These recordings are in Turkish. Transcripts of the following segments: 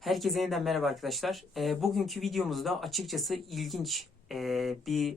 Herkese yeniden merhaba arkadaşlar. Ee, bugünkü videomuzda açıkçası ilginç e, bir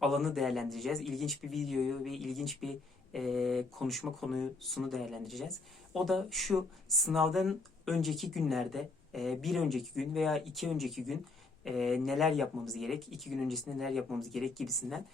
alanı değerlendireceğiz. İlginç bir videoyu ve ilginç bir e, konuşma konusunu değerlendireceğiz. O da şu sınavdan önceki günlerde e, bir önceki gün veya iki önceki gün e, neler yapmamız gerek, iki gün öncesinde neler yapmamız gerek gibisinden.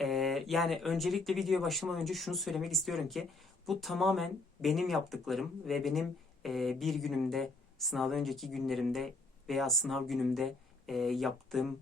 E, yani öncelikle videoya başlamadan önce şunu söylemek istiyorum ki bu tamamen benim yaptıklarım ve benim e, bir günümde sınavdan önceki günlerimde veya sınav günümde e, yaptığım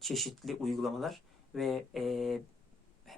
çeşitli uygulamalar ve e,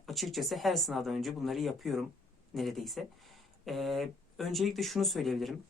açıkçası her sınavdan önce bunları yapıyorum neredeyse. E, öncelikle şunu söyleyebilirim.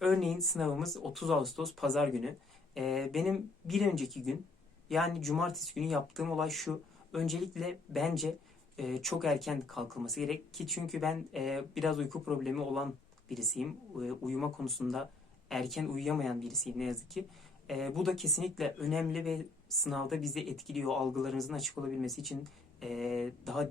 Örneğin sınavımız 30 Ağustos Pazar günü. E, benim bir önceki gün yani Cumartesi günü yaptığım olay şu. Öncelikle bence e, çok erken kalkılması gerek ki çünkü ben e, biraz uyku problemi olan birisiyim. E, uyuma konusunda erken uyuyamayan birisiyim ne yazık ki. E, bu da kesinlikle önemli ve sınavda bizi etkiliyor. Algılarımızın açık olabilmesi için e, daha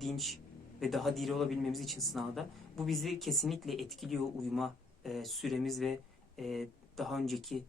dinç ve daha diri olabilmemiz için sınavda. Bu bizi kesinlikle etkiliyor uyuma e, süremiz ve e, daha önceki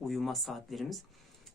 uyuma saatlerimiz.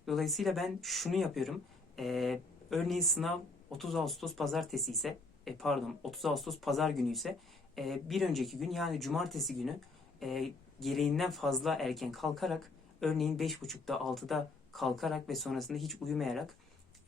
Dolayısıyla ben şunu yapıyorum. E, örneğin sınav 30 Ağustos pazartesi ise e, pardon 30 Ağustos pazar günü ise e, bir önceki gün yani cumartesi günü e, gereğinden fazla erken kalkarak örneğin 5.30'da 6'da kalkarak ve sonrasında hiç uyumayarak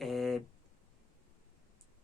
e,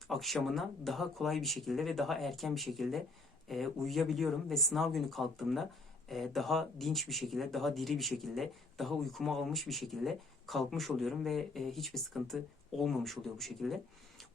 akşamına daha kolay bir şekilde ve daha erken bir şekilde e, uyuyabiliyorum ve sınav günü kalktığımda e, daha dinç bir şekilde, daha diri bir şekilde, daha uykumu almış bir şekilde kalkmış oluyorum ve e, hiçbir sıkıntı olmamış oluyor bu şekilde.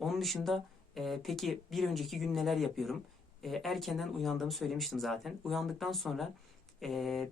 Onun dışında e, peki bir önceki gün neler yapıyorum? E, erkenden uyandığımı söylemiştim zaten. Uyandıktan sonra e,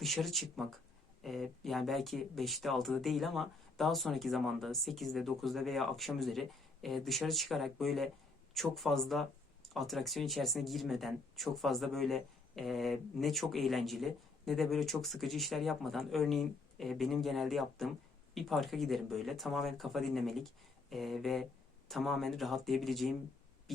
dışarı çıkmak e, yani belki 5'te 6'da değil ama daha sonraki zamanda 8'de 9'da veya akşam üzeri e, dışarı çıkarak böyle çok fazla atraksiyon içerisine girmeden çok fazla böyle e, ne çok eğlenceli ne de böyle çok sıkıcı işler yapmadan örneğin e, benim genelde yaptığım bir parka giderim böyle tamamen kafa dinlemelik e, ve tamamen rahatlayabileceğim bir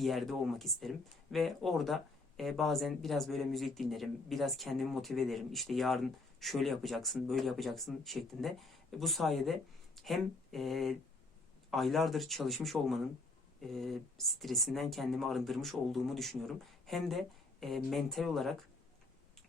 yerde olmak isterim. Ve orada e, bazen biraz böyle müzik dinlerim, biraz kendimi motive ederim. İşte yarın şöyle yapacaksın, böyle yapacaksın şeklinde. E, bu sayede hem e, aylardır çalışmış olmanın e, stresinden kendimi arındırmış olduğumu düşünüyorum. Hem de e, mental olarak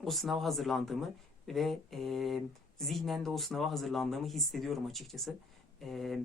o sınav hazırlandığımı ve e, zihnen de o sınava hazırlandığımı hissediyorum açıkçası. E,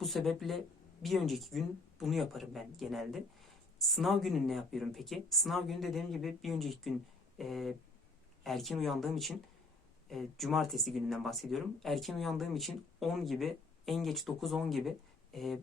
bu sebeple bir önceki gün bunu yaparım ben genelde. Sınav günü ne yapıyorum peki? Sınav günü dediğim gibi bir önceki gün e, erken uyandığım için e, cumartesi gününden bahsediyorum. Erken uyandığım için 10 gibi en geç 9-10 gibi e,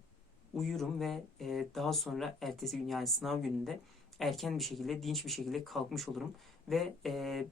uyurum ve e, daha sonra ertesi gün yani sınav gününde erken bir şekilde dinç bir şekilde kalkmış olurum ve e,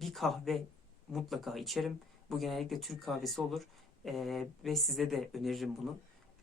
bir kahve mutlaka içerim. Bu genellikle Türk kahvesi olur e, ve size de öneririm bunu.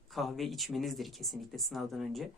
Kahve içmenizdir kesinlikle sınavdan önce.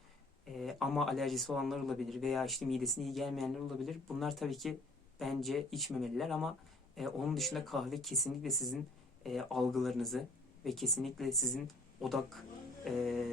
E, ama alerjisi olanlar olabilir veya işte midesine iyi gelmeyenler olabilir. Bunlar tabii ki bence içmemeliler ama e, onun dışında kahve kesinlikle sizin e, algılarınızı ve kesinlikle sizin odak e,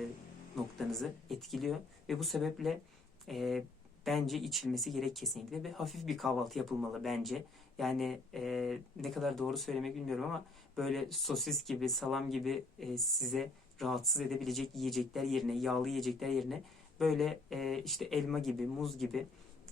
noktanızı etkiliyor ve bu sebeple e, bence içilmesi gerek kesinlikle ve hafif bir kahvaltı yapılmalı bence. Yani e, ne kadar doğru söylemek bilmiyorum ama böyle sosis gibi, salam gibi e, size rahatsız edebilecek yiyecekler yerine, yağlı yiyecekler yerine böyle e, işte elma gibi, muz gibi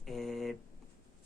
e,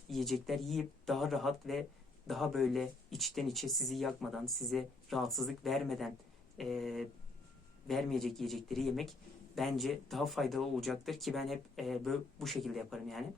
yiyecekler yiyip daha rahat ve daha böyle içten içe sizi yakmadan, size rahatsızlık vermeden e, vermeyecek yiyecekleri yemek bence daha faydalı olacaktır ki ben hep e, böyle, bu şekilde yaparım yani.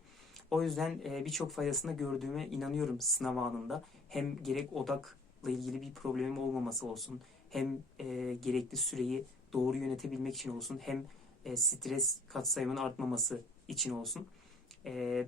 O yüzden e, birçok faydasını gördüğüme inanıyorum sınav anında. Hem gerek odakla ilgili bir problemim olmaması olsun, hem e, gerekli süreyi doğru yönetebilmek için olsun, hem e, stres katsayımının artmaması için olsun. E,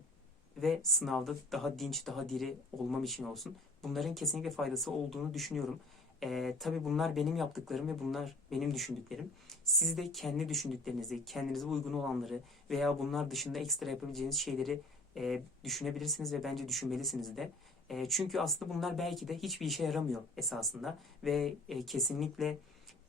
ve sınavda daha dinç, daha diri olmam için olsun. Bunların kesinlikle faydası olduğunu düşünüyorum. E, tabii bunlar benim yaptıklarım ve bunlar benim düşündüklerim. Siz de kendi düşündüklerinizi, kendinize uygun olanları veya bunlar dışında ekstra yapabileceğiniz şeyleri e, düşünebilirsiniz ve bence düşünmelisiniz de. E, çünkü aslında bunlar belki de hiçbir işe yaramıyor esasında ve e, kesinlikle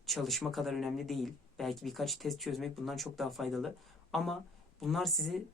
çalışma kadar önemli değil. Belki birkaç test çözmek bundan çok daha faydalı. Ama bunlar sizi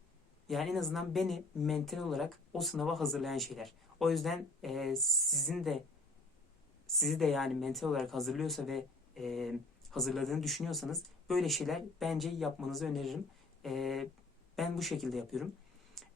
yani en azından beni mental olarak o sınava hazırlayan şeyler. O yüzden e, sizin de sizi de yani mental olarak hazırlıyorsa ve e, hazırladığını düşünüyorsanız böyle şeyler bence yapmanızı öneririm. E, ben bu şekilde yapıyorum.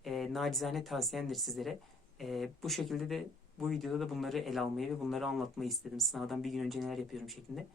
E, nacizane tavsiyemdir sizlere. E, bu şekilde de bu videoda da bunları ele almayı ve bunları anlatmayı istedim. Sınavdan bir gün önce neler yapıyorum şeklinde.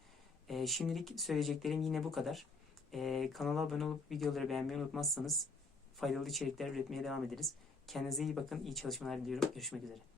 E, şimdilik söyleyeceklerim yine bu kadar. E, kanala abone olup videoları beğenmeyi unutmazsanız faydalı içerikler üretmeye devam ederiz. Kendinize iyi bakın, iyi çalışmalar diliyorum. Görüşmek üzere.